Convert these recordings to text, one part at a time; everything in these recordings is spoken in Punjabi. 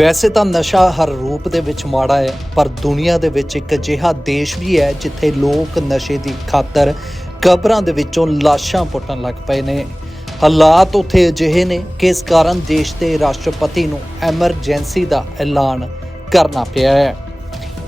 ਵੈਸੇ ਤਾਂ ਨਸ਼ਾ ਹਰ ਰੂਪ ਦੇ ਵਿੱਚ ਮਾੜਾ ਹੈ, ਪਰ ਦੁਨੀਆ ਦੇ ਵਿੱਚ ਇੱਕ ਅਜਿਹਾ ਦੇਸ਼ ਵੀ ਹੈ ਜਿੱਥੇ ਲੋਕ ਨਸ਼ੇ ਦੀ ਖਾਤਰ ਕਬਰਾਂ ਦੇ ਵਿੱਚੋਂ ਲਾਸ਼ਾਂ ਪੁੱਟਣ ਲੱਗ ਪਏ ਨੇ। ਹਾਲਾਤ ਉੱਥੇ ਅਜਿਹੇ ਨੇ ਕਿ ਇਸ ਕਾਰਨ ਦੇਸ਼ ਦੇ ਰਾਸ਼ਟਰਪਤੀ ਨੂੰ ਐਮਰਜੈਂਸੀ ਦਾ ਐਲਾਨ ਕਰਨਾ ਪਿਆ ਹੈ।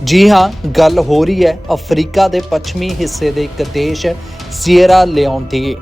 ਜੀ ਹਾਂ, ਗੱਲ ਹੋ ਰਹੀ ਹੈ, ਅਫਰੀਕਾ ਦੇ ਪੱਛਮੀ ਹਿੱਸੇ ਦੇ ਇੱਕ ਦੇਸ਼ ਸੀਅਰਾ ਲਿਓਨ ਦੀ।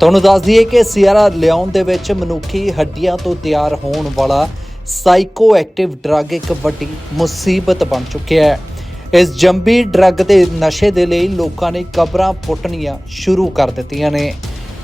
ਤੁਹਾਨੂੰ ਦੱਸ ਦਈਏ ਕਿ ਸੀਅਰਾ ਲਿਓਨ ਦੇ ਵਿੱਚ ਮਨੁੱਖੀ ਹੱਡੀਆਂ ਤੋਂ ਤਿਆਰ ਹੋਣ ਵਾਲਾ ਸਾਈਕੋ ਐਕਟਿਵ ਡਰੱਗ ਇੱਕ ਵੱਡੀ ਮੁਸੀਬਤ ਬਣ ਚੁੱਕਿਆ ਹੈ। ਇਸ ਜੰਬੀ ਡਰੱਗ ਦੇ ਨਸ਼ੇ ਦੇ ਲਈ ਲੋਕਾਂ ਨੇ ਕਬਰਾਂ ਪੁੱਟਣੀਆਂ ਸ਼ੁਰੂ ਕਰ ਦਿੱਤੀਆਂ ਨੇ।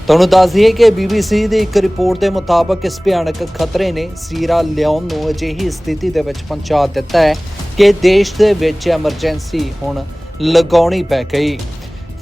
ਤੁਹਾਨੂੰ ਦੱਸ ਦਈਏ ਕਿ BBC ਦੀ ਇੱਕ ਰਿਪੋਰਟ ਦੇ ਮੁਤਾਬਕ ਇਸ ਭਿਆਨਕ ਖਤਰੇ ਨੇ ਸੀਰਾ ਲਿਓਨ ਨੂੰ ਅਜਿਹੀ ਸਥਿਤੀ ਦੇ ਵਿੱਚ ਪਹੁੰਚਾ ਦਿੱਤਾ ਹੈ ਕਿ ਦੇਸ਼ ਦੇ ਵਿੱਚ ਐਮਰਜੈਂਸੀ ਹੁਣ ਲਗਾਉਣੀ ਪੈ ਗਈ।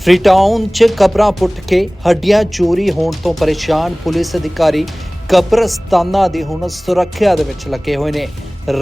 ਫ੍ਰੀਟਾਊਨ 'ਚ ਕਬਰਾਂ ਪੁੱਟ ਕੇ ਹੱਡੀਆਂ ਚੋਰੀ ਹੋਣ ਤੋਂ ਪਰੇਸ਼ਾਨ ਪੁਲਿਸ ਅਧਿਕਾਰੀ ਕਬਰਸਤਾਨਾਂ ਦੀ ਹੁਣ ਸੁਰੱਖਿਆ ਦੇ ਵਿੱਚ ਲੱਗੇ ਹੋਏ ਨੇ।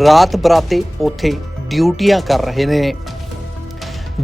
ਰਾਤ ਬਰਾਤੇ ਉੱਥੇ ਡਿਊਟੀਆਂ ਕਰ ਰਹੇ ਨੇ।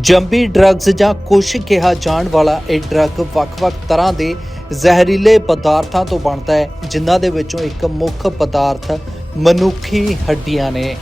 ਜੰਬੀ ਡਰੱਗਸ ਜਾਂ ਕੁਛ ਕਿਹਾ ਜਾਣ ਵਾਲਾ ਇਹ ਡਰੱਗ ਵੱਖ-ਵੱਖ ਤਰ੍ਹਾਂ ਦੇ ਜ਼ਹਿਰੀਲੇ ਪਦਾਰਥਾਂ ਤੋਂ ਬਣਦਾ ਹੈ, ਜਿਨ੍ਹਾਂ ਦੇ ਵਿੱਚੋਂ ਇੱਕ ਮੁੱਖ ਪਦਾਰਥ ਮਨੁੱਖੀ ਹੱਡੀਆਂ ਨੇ।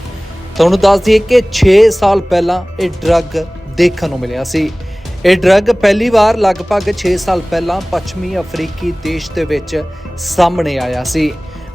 ਤੁਹਾਨੂੰ ਦੱਸ ਦਈਏ ਕਿ 6 ਸਾਲ ਪਹਿਲਾਂ ਇਹ ਡਰੱਗ ਦੇਖਣ ਨੂੰ ਮਿਲਿਆ ਸੀ। ਇਹ ਡਰੱਗ ਪਹਿਲੀ ਵਾਰ ਲਗਭਗ 6 ਸਾਲ ਪਹਿਲਾਂ ਪੱਛਮੀ ਅਫਰੀਕੀ ਦੇਸ਼ ਦੇ ਵਿੱਚ ਸਾਹਮਣੇ ਆਇਆ ਸੀ।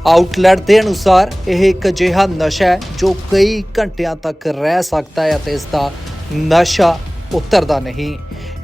ਆਊਟਲੈਟ ਦੇ ਅਨੁਸਾਰ ਇਹ ਇੱਕ ਅਜਿਹਾ ਨਸ਼ਾ ਹੈ ਜੋ ਕਈ ਘੰਟਿਆਂ ਤੱਕ ਰਹਿ ਸਕਦਾ ਹੈ ਅਤੇ ਇਸ ਦਾ ਨਸ਼ਾ ਉਤਰਦਾ ਨਹੀਂ।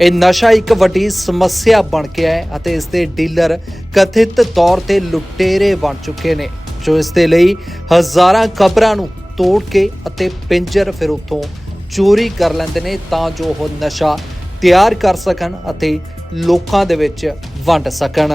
ਇਹ ਨਸ਼ਾ ਇੱਕ ਵੱਡੀ ਸਮੱਸਿਆ ਬਣ ਗਿਆ ਹੈ ਅਤੇ ਇਸ ਦੇ ਡੀਲਰ ਕਥਿਤ ਤੌਰ ਤੇ ਲੁਟੇਰੇ ਬਣ ਚੁੱਕੇ ਨੇ, ਜੋ ਇਸ ਦੇ ਲਈ ਹਜ਼ਾਰਾਂ ਕਬਰਾਂ ਨੂੰ ਤੋੜ ਕੇ ਅਤੇ ਪਿੰਜਰ ਫਿਰ ਉਤੋਂ ਚੋਰੀ ਕਰ ਲੈਂਦੇ ਨੇ ਤਾਂ ਜੋ ਉਹ ਨਸ਼ਾ ਤਿਆਰ ਕਰ ਸਕਣ ਅਤੇ ਲੋਕਾਂ ਦੇ ਵਿੱਚ ਵੰਡ ਸਕਣ।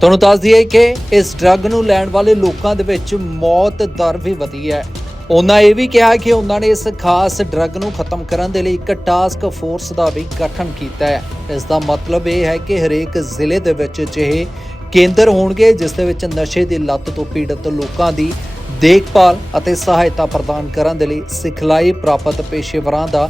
ਤੁਹਾਨੂੰ ਦੱਸ ਦਈਏ ਕਿ ਇਸ ਡਰੱਗ ਨੂੰ ਲੈਣ ਵਾਲੇ ਲੋਕਾਂ ਦੇ ਵਿੱਚ ਮੌਤ ਦਰ ਵੀ ਵਧੀ ਹੈ। ਉਹਨਾਂ ਇਹ ਵੀ ਕਿਹਾ ਕਿ ਉਹਨਾਂ ਨੇ ਇਸ ਖਾਸ ਡਰੱਗ ਨੂੰ ਖਤਮ ਕਰਨ ਦੇ ਲਈ ਇੱਕ ਟਾਸਕ ਫੋਰਸ ਦਾ ਵੀ ਗਠਨ ਕੀਤਾ ਹੈ। ਇਸ ਦਾ ਮਤਲਬ ਇਹ ਹੈ ਕਿ ਹਰੇਕ ਜ਼ਿਲ੍ਹੇ ਦੇ ਵਿੱਚ ਅਜਿਹੇ ਕੇਂਦਰ ਹੋਣਗੇ ਜਿਸ ਦੇ ਵਿੱਚ ਨਸ਼ੇ ਦੀ ਲੱਤ ਤੋਂ ਪੀੜਤ ਲੋਕਾਂ ਦੀ ਦੇਖਭਾਲ ਅਤੇ ਸਹਾਇਤਾ ਪ੍ਰਦਾਨ ਕਰਨ ਦੇ ਲਈ ਸਿਖਲਾਈ ਪ੍ਰਾਪਤ ਪੇਸ਼ੇਵਰਾਂ ਦਾ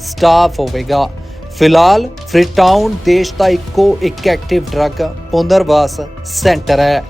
ਸਟਾਫ ਹੋਵੇਗਾ। ਫਿਲਹਾਲ ਫ੍ਰੀਟਾਊਨ ਦੇਸ਼ ਦਾ ਇੱਕੋ ਇੱਕ ਐਕਟਿਵ ਡਰੱਗ ਪੁਨਰਵਾਸ ਸੈਂਟਰ ਹੈ।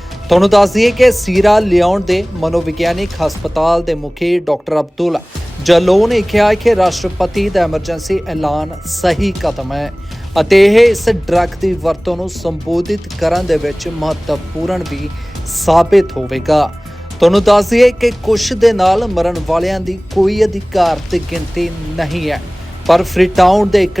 ਤੁਹਾਨੂੰ ਦੱਸ ਦਈਏ ਕਿ ਸੀਰਾ ਲਿਆਉਣ ਦੇ ਮਨੋਵਿਗਿਆਨਿਕ ਹਸਪਤਾਲ ਦੇ ਮੁਖੀ ਡਾਕਟਰ ਅਬਦੁਲ ਜਲੋ ਨੇ ਕਿਹਾ ਕਿ ਰਾਸ਼ਟਰਪਤੀ ਦਾ ਐਮਰਜੈਂਸੀ ਐਲਾਨ ਸਹੀ ਕਦਮ ਹੈ ਅਤੇ ਇਹ ਇਸ ਡਰੱਗ ਦੀ ਵਰਤੋਂ ਨੂੰ ਸੰਬੋਧਿਤ ਕਰਨ ਦੇ ਵਿੱਚ ਮਹੱਤਵਪੂਰਨ ਵੀ ਸਾਬਿਤ ਹੋਵੇਗਾ। ਤੁਹਾਨੂੰ ਦੱਸ ਦਈਏ ਕਿ ਕੁਸ਼ ਦੇ ਨਾਲ ਮਰਨ ਵਾਲਿਆਂ ਦੀ ਕੋਈ ਅਧਿਕਾਰਤ ਗਿਣਤੀ ਨਹੀਂ ਹੈ। ਪਰ ਫ੍ਰੀਟਾਊਨ ਦੇ ਇੱਕ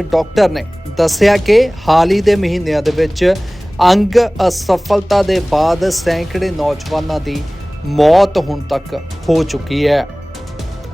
ਡਾਕਟਰ ਨੇ ਦੱਸਿਆ ਕਿ ਹਾਲ ਹੀ ਦੇ ਮਹੀਨਿਆਂ ਦੇ ਵਿੱਚ ਅੰਗ ਅਸਫਲਤਾ ਦੇ ਬਾਅਦ ਸੈਂਕੜੇ ਨੌਜਵਾਨਾਂ ਦੀ ਮੌਤ ਹੁਣ ਤੱਕ ਹੋ ਚੁੱਕੀ ਹੈ।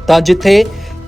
ਤਾਂ ਜਿੱਥੇ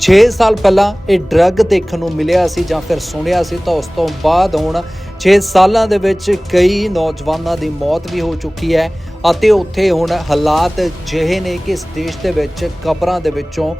6 ਸਾਲ ਪਹਿਲਾਂ ਇਹ ਡਰੱਗ ਦੇਖਣ ਨੂੰ ਮਿਲਿਆ ਸੀ ਜਾਂ ਫਿਰ ਸੁਣਿਆ ਸੀ ਤਾਂ ਉਸ ਤੋਂ ਬਾਅਦ ਹੁਣ 6 ਸਾਲਾਂ ਦੇ ਵਿੱਚ ਕਈ ਨੌਜਵਾਨਾਂ ਦੀ ਮੌਤ ਵੀ ਹੋ ਚੁੱਕੀ ਹੈ ਅਤੇ ਉੱਥੇ ਹੁਣ ਹਾਲਾਤ ਜਿਹੇ ਨੇ ਕਿ ਇਸ ਦੇਸ਼ ਦੇ ਵਿੱਚ ਕਬਰਾਂ ਦੇ ਵਿੱਚੋਂ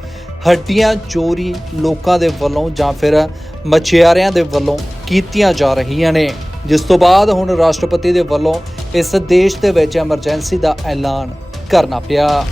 ਹੱਡੀਆਂ ਚੋਰੀ ਲੋਕਾਂ ਦੇ ਵੱਲੋਂ ਜਾਂ ਫਿਰ ਮਛਿਆਰਿਆਂ ਦੇ ਵੱਲੋਂ ਕੀਤੀਆਂ ਜਾ ਰਹੀਆਂ ਨੇ। ਜਿਸ ਤੋਂ ਬਾਅਦ ਹੁਣ ਰਾਸ਼ਟਰਪਤੀ ਦੇ ਵੱਲੋਂ ਇਸ ਦੇਸ਼ ਦੇ ਵਿੱਚ ਐਮਰਜੈਂਸੀ ਦਾ ਐਲਾਨ ਕਰਨਾ ਪਿਆ।